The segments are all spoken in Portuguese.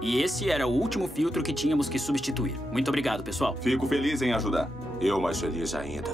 E esse era o último filtro que tínhamos que substituir. Muito obrigado, pessoal. Fico feliz em ajudar. Eu mais feliz ainda.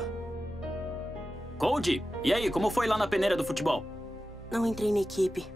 Cody, e aí, como foi lá na peneira do futebol? Não entrei na equipe.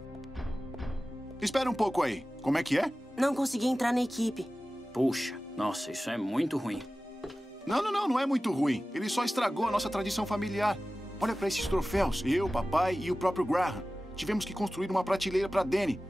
Espera um pouco aí. Como é que é? Não consegui entrar na equipe. Puxa, nossa, isso é muito ruim. Não, não, não, não é muito ruim. Ele só estragou a nossa tradição familiar. Olha para esses troféus. Eu, papai e o próprio Graham. Tivemos que construir uma prateleira para Danny.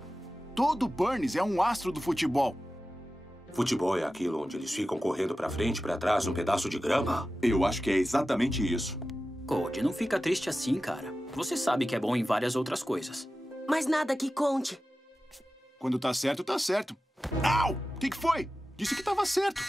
Todo Burns é um astro do futebol. Futebol é aquilo onde eles ficam correndo para frente e para trás um pedaço de grama? Eu acho que é exatamente isso. Cody, não fica triste assim, cara. Você sabe que é bom em várias outras coisas. Mas nada que conte. Quando tá certo, tá certo. Au! O que, que foi? Disse que tava certo.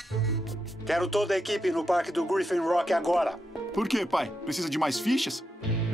Quero toda a equipe no parque do Griffin Rock agora. Por quê, pai? Precisa de mais fichas?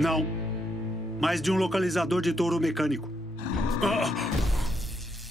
Não. Mais de um localizador de touro mecânico.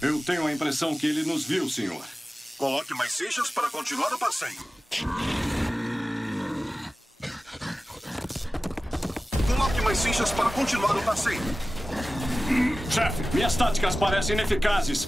Eu tenho a impressão que ele nos viu, senhor. Coloque mais fichas para continuar o passeio. Coloque mais fichas para continuar o passeio. Chefe, minhas táticas parecem ineficazes.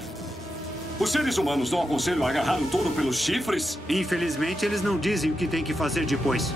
Os seres humanos não aconselham a agarrar o touro pelos chifres? Infelizmente, eles não dizem o que tem que fazer depois.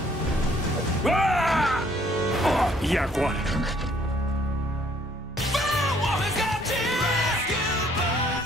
Ah! Oh, e agora?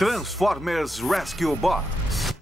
Transformers Rescue Bots.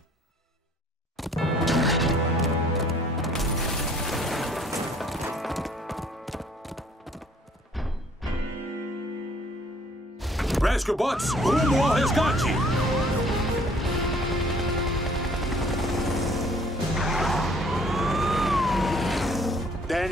Rescue Bots, rumo ao resgate!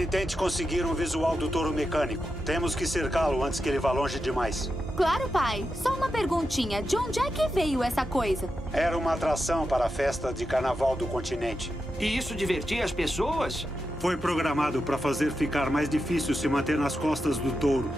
Tente conseguir um visual do touro mecânico. Temos que cercá-lo antes que ele vá longe demais. Claro, pai. Só uma perguntinha. De onde é que veio essa coisa? Era uma atração para a festa de carnaval do continente. E isso divertia as pessoas? Foi programado para fazer ficar mais difícil se manter nas costas do touro.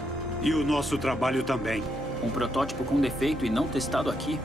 E o nosso trabalho também. Um protótipo com defeito e não testado aqui?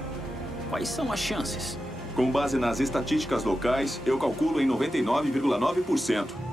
Quais são as chances? Com base nas estatísticas locais, eu calculo em 99,9%.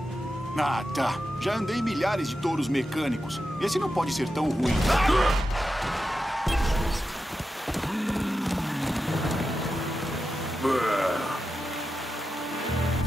Ah, tá. Já andei milhares de touros mecânicos. Esse não pode ser tão ruim.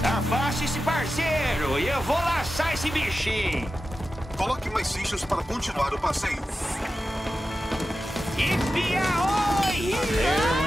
Afaste-se, parceiro, e eu vou laçar esse bichinho. Coloque mais fichas para continuar o passeio. Ipiaoi! Tô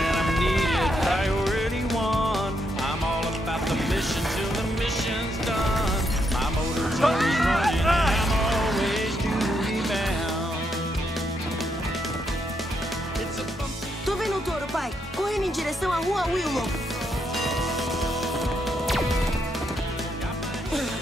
em direção à rua Willow.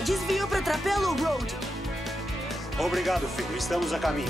Desviou pra Trapelo Road. Obrigado, filho. Estamos a caminho.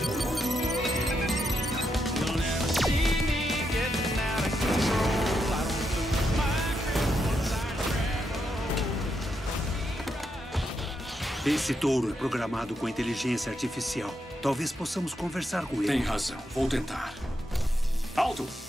Esse touro é programado com inteligência artificial. Talvez possamos conversar com ele. Tem razão. Vou tentar.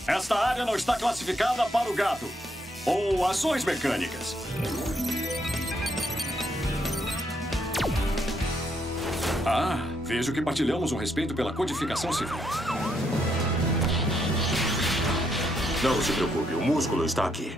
Esta área não está classificada para o gado. Ou ações mecânicas. Ah, vejo que partilhamos um respeito pela codificação civil. Não se preocupe, o músculo está aqui.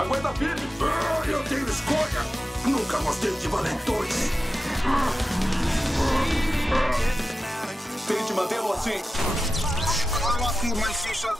Aguenta firme. Ah, eu tenho escolha. Nunca gostei de valentões. Tente mantê-lo assim. Coloque mais fichas.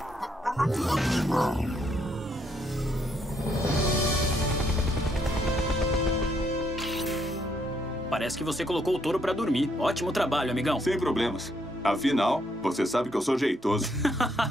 Parece que você colocou o touro pra dormir. Ótimo trabalho, amigão. Sem problemas. Afinal, você sabe que eu sou jeitoso.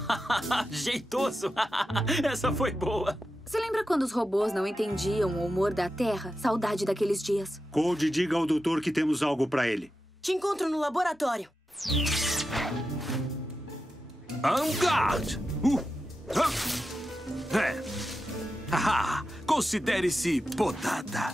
Jeitoso! Essa foi boa. Você lembra quando os robôs não entendiam o humor da Terra? Saudade daqueles dias. Code, diga ao doutor que temos algo para ele. Te encontro no laboratório. En garde! Uh. Ah. É. Ah, Considere-se podada.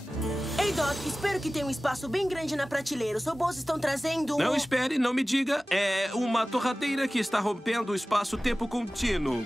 Ei, Doc, espero que tenha um espaço bem grande na prateleira. Os robôs estão trazendo um... Não espere, não me diga. É uma torradeira que está rompendo o espaço-tempo contínuo.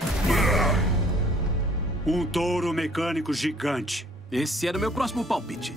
Um touro mecânico gigante. Esse era o meu próximo palpite.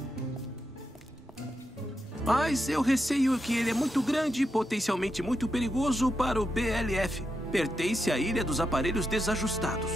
Mas eu receio que ele é muito grande e potencialmente muito perigoso para o BLF. Pertence à Ilha dos Aparelhos Desajustados.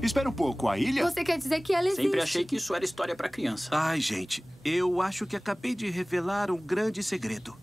Espera um pouco, a ilha? Você quer dizer que ela existe? Sempre achei que isso era história para criança. Ai, gente, eu acho que acabei de revelar um grande segredo.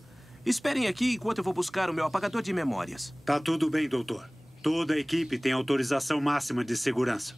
Esperem aqui enquanto eu vou buscar o meu apagador de memórias. Tá tudo bem, doutor. Toda a equipe tem autorização máxima de segurança.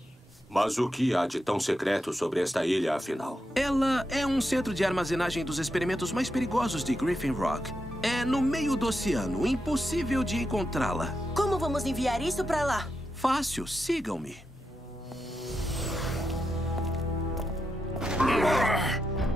Mas o que há de tão secreto sobre esta ilha, afinal? Ela é um centro de armazenagem dos experimentos mais perigosos de Griffin Rock. É no meio do oceano, impossível de encontrá-la. Como vamos enviar isso pra lá? Fácil, sigam-me.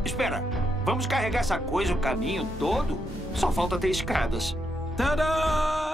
Espera, vamos carregar essa coisa o caminho todo? Só falta ter escadas. Tadá!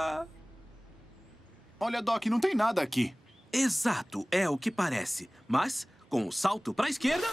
Olha, Doc, não tem nada aqui. Exato, é o que parece. Mas, com um salto para a esquerda...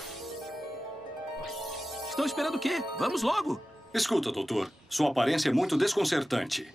Estão esperando o quê? Vamos logo! Escuta, doutor. Sua aparência é muito desconcertante.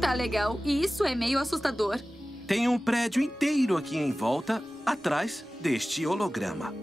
Tá legal. E isso é meio assustador. Tem um prédio inteiro aqui em volta, atrás deste holograma.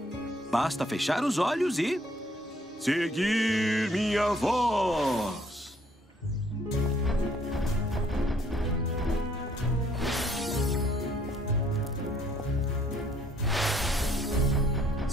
Basta fechar os olhos e... Seguir minha voz.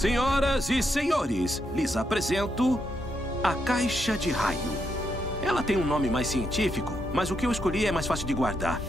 Senhoras e senhores, lhes apresento a caixa de raio. Ela tem um nome mais científico, mas o que eu escolhi é mais fácil de guardar.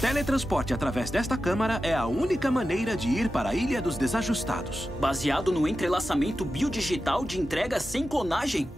Teletransporte através desta câmara é a única maneira de ir para a Ilha dos Desajustados. Baseado no entrelaçamento biodigital de entrega sem clonagem?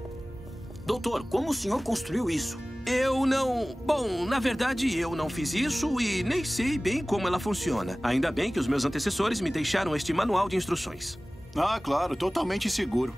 Doutor, como o senhor construiu isso? Eu não... Bom, na verdade, eu não fiz isso e nem sei bem como ela funciona. Ainda bem que os meus antecessores me deixaram este manual de instruções. Ah, claro, totalmente seguro.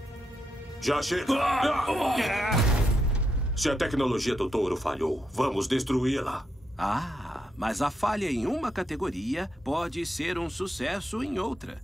Já chega! Se a tecnologia do touro falhou, vamos destruí-la. Ah, mas a falha em uma categoria pode ser um sucesso em outra.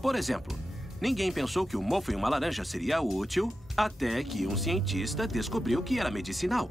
Por exemplo, ninguém pensou que o mofo em uma laranja seria útil até que um cientista descobriu que era medicinal.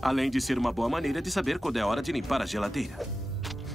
Além de ser uma boa maneira de saber quando é hora de limpar a geladeira.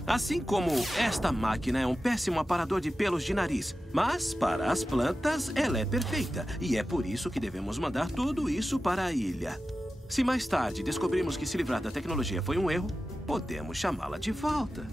Assim como esta máquina é um péssimo aparador de pelos de nariz, mas para as plantas ela é perfeita. E é por isso que devemos mandar tudo isso para a ilha. Se mais tarde descobrirmos que se livrar da tecnologia foi um erro, podemos chamá-la de volta.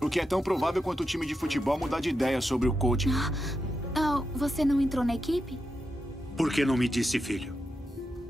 O que é tão provável quanto o time de futebol mudar de ideia sobre o coaching. Oh, você não entrou na equipe? Por que não me disse filho?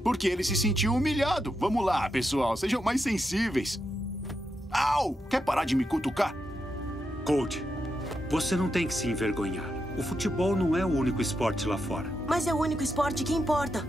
Porque ele se sentiu humilhado. Vamos lá, pessoal, sejam mais sensíveis. Au! Quer parar de me cutucar? Coach, você não tem que se envergonhar. O futebol não é o único esporte lá fora. Mas é o único esporte que importa.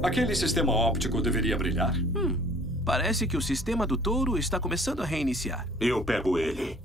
Aquele sistema óptico deveria brilhar? Hum, parece que o sistema do touro está começando a reiniciar. Eu pego ele.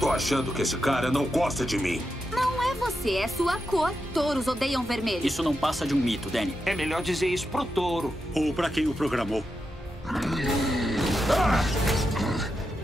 Tô achando que esse cara não gosta de mim. Não é você, é sua cor. Touros odeiam vermelho. Isso não passa de um mito, Danny. É melhor dizer isso pro touro. Ou pra quem o programou.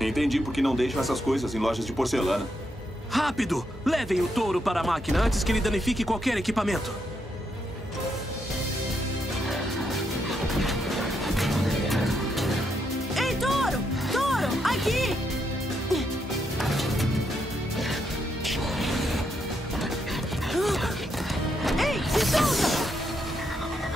Entendi porque não deixam essas coisas em lojas de porcelana. Rápido! Levem o touro para a máquina antes que ele danifique qualquer equipamento.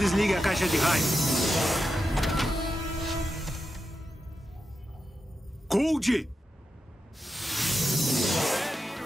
Desligue a caixa de raio. Cold!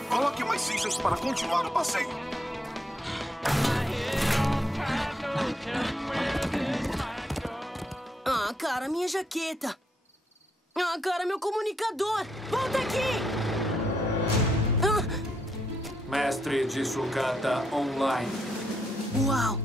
Coloque mais cinzas para continuar o passeio. Ah, cara, minha jaqueta. Ah, cara, meu comunicador. Volta aqui! Mestre de sucata online. Uau!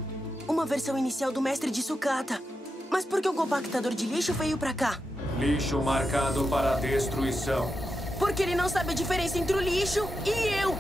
uma versão inicial do mestre de sucata. Mas por que um compactador de lixo veio pra cá? Lixo marcado para destruição. Porque ele não sabe a diferença entre o lixo e eu!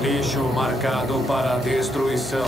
Lixo marcado para destruição.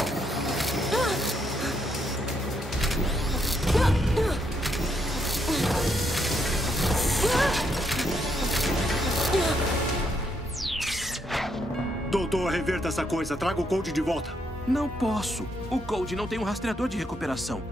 Ah! ah! ah! ah! Doutor, reverta essa coisa. Traga o Code de volta. Não posso. O Code não tem um rastreador de recuperação.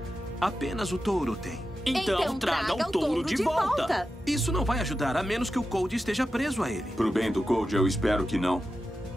Apenas o touro tem. Então, Então traga traga o touro touro de de volta. volta. Isso não vai ajudar, a menos que o Code esteja preso a ele. Pro bem do Code, eu espero que não.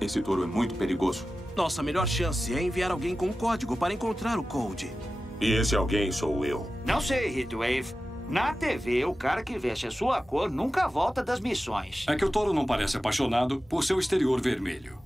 Esse touro é muito perigoso. Nossa melhor chance é enviar alguém com um código para encontrar o Code. E esse alguém sou eu. Não sei, Heatwave. Na TV, o cara que veste a sua cor nunca volta das missões. É que o touro não parece apaixonado por seu exterior vermelho.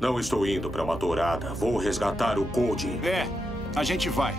Não estou indo para uma tourada. Vou resgatar o Code. É, a gente vai.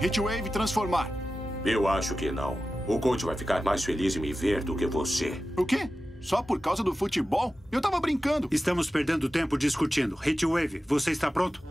Heatwave transformar. Eu acho que não. O Code vai ficar mais feliz em me ver do que você. O quê? Só por causa do futebol? Eu tava brincando. Estamos perdendo tempo discutindo. Heatwave, você está pronto?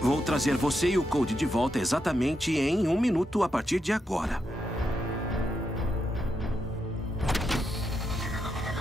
Vou trazer você e o Code de volta exatamente em um minuto a partir de agora.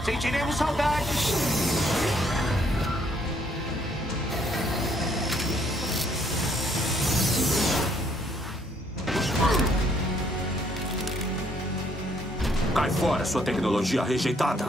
Sentiremos saudades. Cai fora, sua tecnologia rejeitada.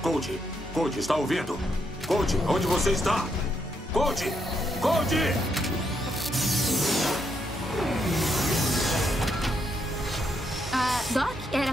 Code, Code, está ouvindo? Code, onde você está? Code! Code!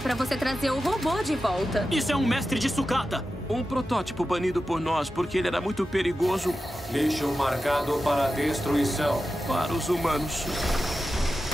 Pra você trazer o robô de volta. Isso é um mestre de sucata. Um protótipo banido por nós porque ele era muito perigoso. Lixo marcado para destruição. Para os humanos.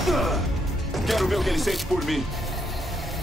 Ah, quero ver o que ele sente por mim.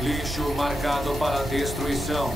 Lixo marcado para destruição.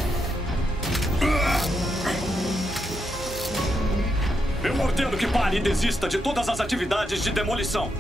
Eu ordeno que pare e desista de todas as atividades de demolição.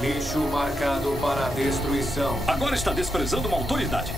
Lixo marcado para destruição. Agora está desprezando uma autoridade.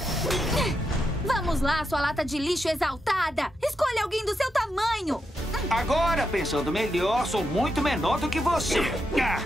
Vamos lá, sua lata de lixo exaltada! Escolha alguém do seu tamanho! Agora, pensando melhor, sou muito menor do que você. Ah.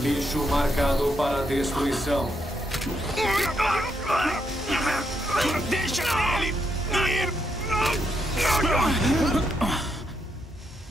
Lixo marcado para destruição. Deixa ele ir!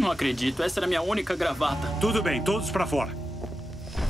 Não acredito, essa era minha única gravata. Tudo bem, todos pra fora.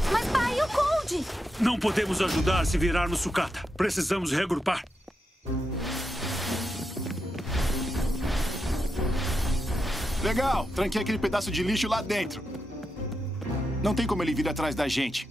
Mas pai, o Cold! Não podemos ajudar se virarmos sucata. Precisamos regrupar. Legal, tranquei aquele pedaço de lixo lá dentro. Não tem como ele vir atrás da gente.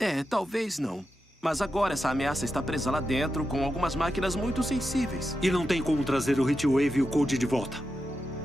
É, talvez não. Mas agora essa ameaça está presa lá dentro com algumas máquinas muito sensíveis. E não tem como trazer o Heatwave e o Code de volta.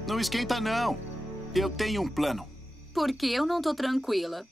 Não esquenta, não. Eu tenho um plano. Porque eu não tô tranquila.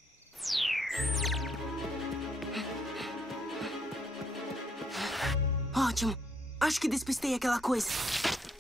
Ótimo. Acho que despistei aquela coisa.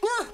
Ah!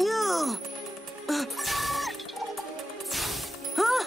Ah! Ah!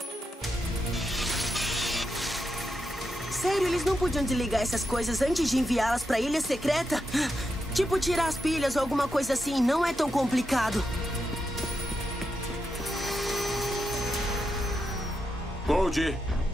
Sério, eles não podiam desligar essas coisas antes de enviá-las pra ilha secreta? Tipo tirar as pilhas ou alguma coisa assim, não é tão complicado.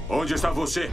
Onde está você?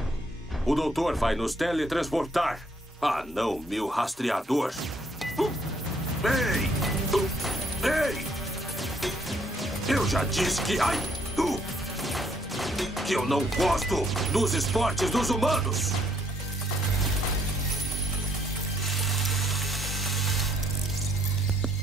O doutor vai nos teletransportar. Ah, não, meu rastreador. Ei! Ei! Eu já disse que... Ai! Que eu não gosto dos esportes dos humanos.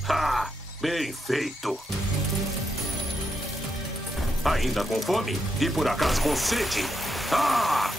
Ah, bem feito. Ainda com fome? E por acaso com sede? Ah!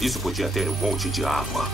Isso podia ter um monte de água.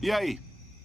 E aí?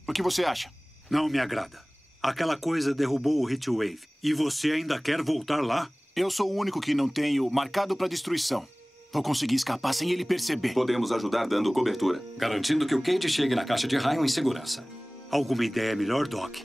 O que você acha? Não me agrada. Aquela coisa derrubou o Heatwave. E você ainda quer voltar lá? Eu sou o único que não tenho marcado para destruição. Vou conseguir escapar sem ele perceber. Podemos ajudar dando cobertura. Garantindo que o Cade chegue na caixa de raio em segurança. Alguma ideia melhor, Doc?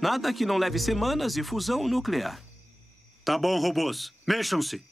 Nada que não leve semanas e fusão nuclear. Tá bom, robôs. Mexam-se.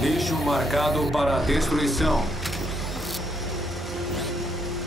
Lixo marcado para destruição.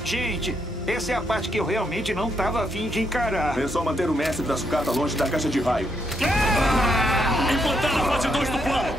Gente, essa é a parte que eu realmente não estava afim de encarar. É só manter o mestre da sucata longe da caixa de raio. Ah! Implantar a fase 2 do plano.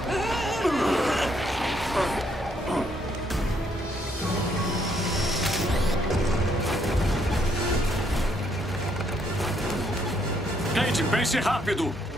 Kate, pense rápido.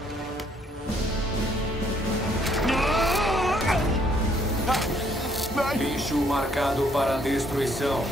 Marcado para destruição.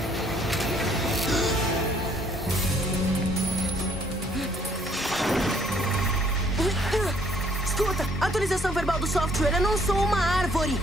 Escuta, atualização verbal do software. Eu não sou uma árvore.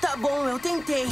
Tá bom, eu tentei.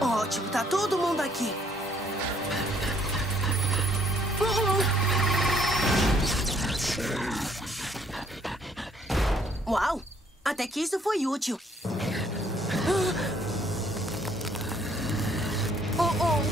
Ótimo, tá todo mundo aqui. Uau! Até que isso foi útil. Oh, oh.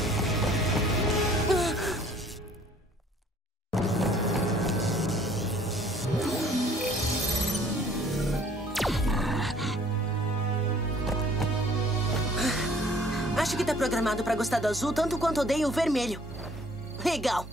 Acho que tá programado pra gostar do azul tanto quanto odeio o vermelho. Legal.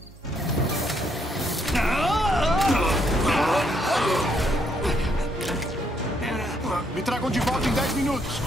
Me tragam de volta em 10 minutos.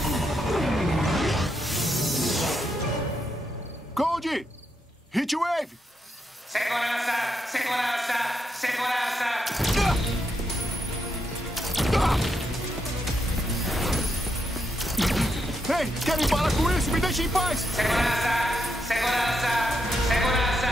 Cody! Heatwave! Segurança! Segurança! Segurança! Ei, querem parar com isso? Me deixem em paz! Segurança! Segurança! Segurança!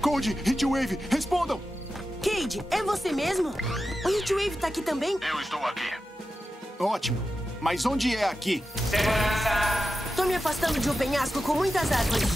Cody, Heatwave, respondam! É você mesmo? O Heatwave tá aqui também? Eu estou aqui. Ótimo. Mas onde é aqui? Segurança! Tô me afastando de um penhasco com muitas árvores.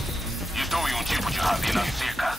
Estou em um tipo de ravina seca.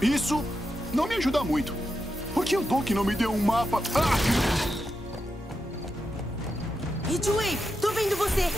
Isso não me ajuda muito. Por que o Doc não me deu um mapa? Ah! Heatwave, tô vendo você.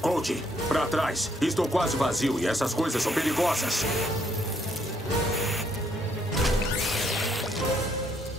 Coach, pra trás. Estou quase vazio e essas coisas são perigosas.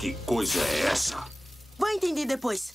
Que coisa é essa? Vai entender depois.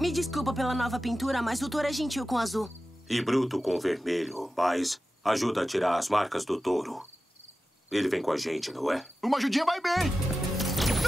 Me desculpa pela nova pintura, mas o touro é gentil com azul. E bruto com vermelho, mas ajuda a tirar as marcas do touro. Ele vem com a gente, não é? Uma ajudinha vai bem!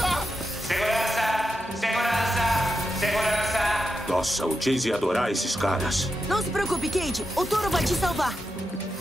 Ah! Segurança! Segurança! Segurança! Nossa, o Chase ia adorar esses caras. Não se preocupe, Cade. O touro vai te salvar.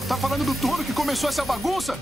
Tá falando do touro que começou essa bagunça?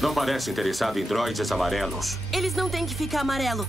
Não parece interessado em droids amarelos. Eles não têm que ficar amarelo.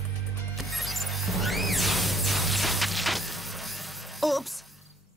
Ops.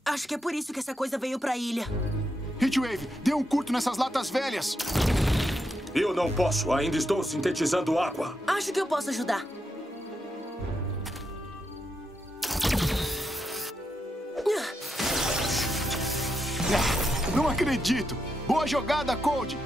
Acho que é por isso que essa coisa veio pra ilha. Heatwave, dê um curto nessas latas velhas. Eu não posso, ainda estou sintetizando água. Acho que eu posso ajudar. Não acredito! Boa jogada, Cold!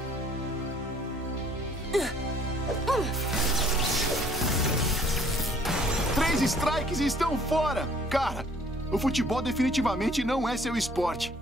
Três strikes e estão fora! Cara, o futebol definitivamente não é seu esporte.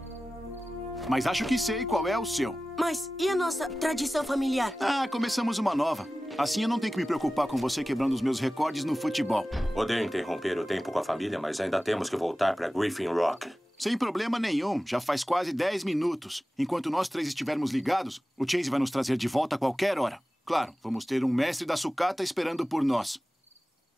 Mas acho que sei qual é o seu. Mas e a nossa tradição familiar? Ah, começamos uma nova. Assim eu não tenho que me preocupar com você quebrando os meus recordes no futebol. Odeio interromper o tempo com a família, mas ainda temos que voltar para Griffin Rock. Sem problema nenhum, já faz quase 10 minutos. Enquanto nós três estivermos ligados, o Chase vai nos trazer de volta a qualquer hora. Claro, vamos ter um mestre da sucata esperando por nós.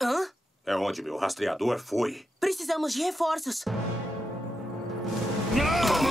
Hã? É onde meu rastreador foi. Precisamos de reforços. Ainda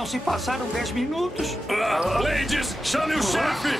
não se passaram 10 minutos. Ladies, chame o chefe!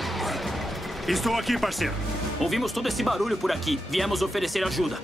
Estou aqui, parceiro. Ouvimos todo esse barulho por aqui. Viemos oferecer ajuda.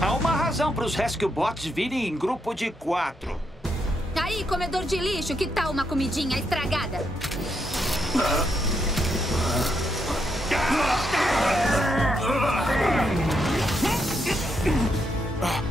Há uma razão para os Rescue Bots virem em grupo de quatro. Aí, comedor de lixo, que tal uma comidinha estragada?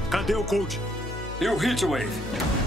Cadê o Cold? E o Heatwave?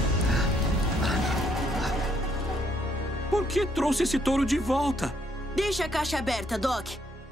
Por que trouxe esse touro de volta? Deixa a caixa aberta, Doc.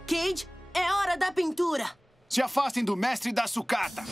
Cade, é hora da pintura. Se afastem do mestre da sucata.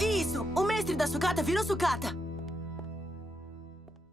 Isso, o mestre da sucata o sucata.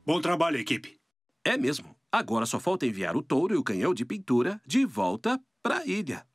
Bom trabalho, equipe. É mesmo. Agora só falta enviar o touro e o canhão de pintura de volta pra ilha.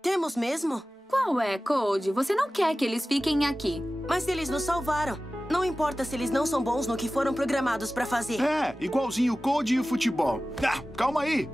Temos mesmo? Qual é, Code? Você não quer que eles fiquem aqui. Mas eles nos salvaram. Não importa se eles não são bons no que foram programados pra fazer. É, igualzinho o Code e o futebol. Ah, calma aí.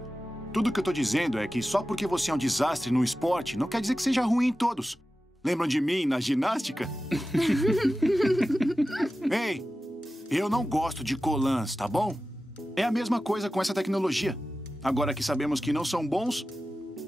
Tudo que eu tô dizendo é que só porque você é um desastre no esporte, não quer dizer que seja ruim em todos. Lembram de mim na ginástica? Ei, eu não gosto de colãs, tá bom? É a mesma coisa com essa tecnologia. Agora que sabemos que não são bons,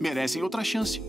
merecem outra chance.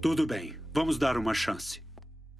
Tudo bem. Vamos dar uma chance.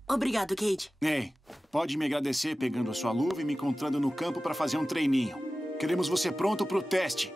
Obrigado, Cade. Ei, pode me agradecer pegando a sua luva e me encontrando no campo para fazer um treininho. Queremos você pronto pro teste.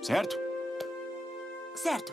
Certo? Certo.